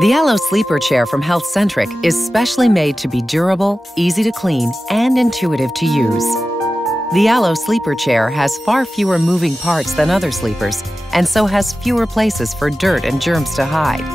The Aloe Sleeper Chair from HealthCentric is specially made to be durable, easy to clean, and intuitive to use. The Aloe Sleeper Chair has far fewer moving parts than other sleepers, and so has fewer places for dirt and germs to hide.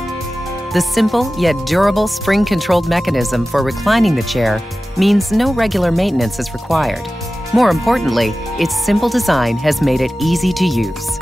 The simple yet durable spring controlled mechanism for reclining the chair means no regular maintenance is required. More importantly, its simple design has made it easy to use.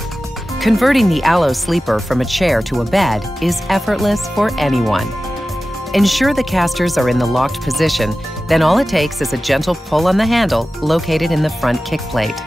Converting the Aloe Sleeper from a chair to a bed is effortless for anyone. Ensure the casters are in the locked position, then all it takes is a gentle pull on the handle located in the front kick plate.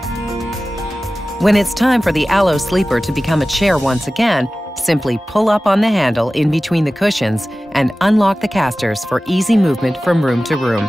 When it's time for the Aloe Sleeper to become a chair once again, simply pull up on the handle in between the cushions and unlock the casters for easy movement from room to room.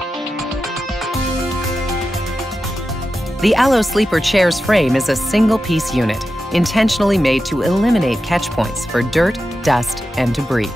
The Aloe Sleeper chair's frame is a single-piece unit intentionally made to eliminate catch points for dirt, dust, and debris.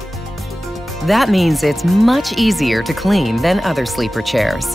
That means it's much easier to clean than other sleeper chairs.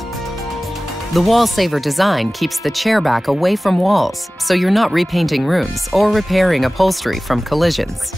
The wall saver design keeps the chair back away from walls, so you're not repainting rooms or repairing upholstery from collisions.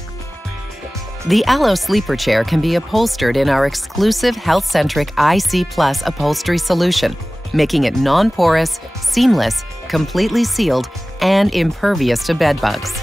The Aloe Sleeper Chair can be upholstered in our exclusive health-centric IC Plus upholstery solution, making it non-porous, seamless, completely sealed, and impervious to bedbugs.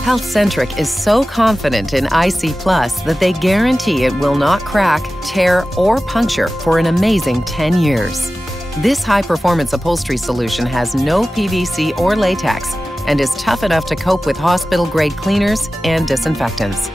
HealthCentric is so confident in IC Plus that they guarantee it will not crack, tear, or puncture for an amazing 10 years. This high-performance upholstery solution has no PVC or latex and is tough enough to cope with hospital-grade cleaners and disinfectants.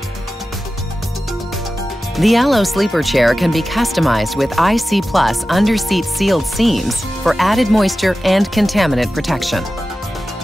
The Aloe Sleeper Chair can be customized with IC Plus under-seat sealed seams for added moisture and contaminant protection.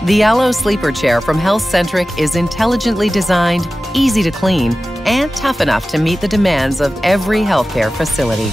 The Aloe Sleeper Chair from HealthCentric is intelligently designed, easy to clean, and tough enough to meet the demands of every healthcare facility.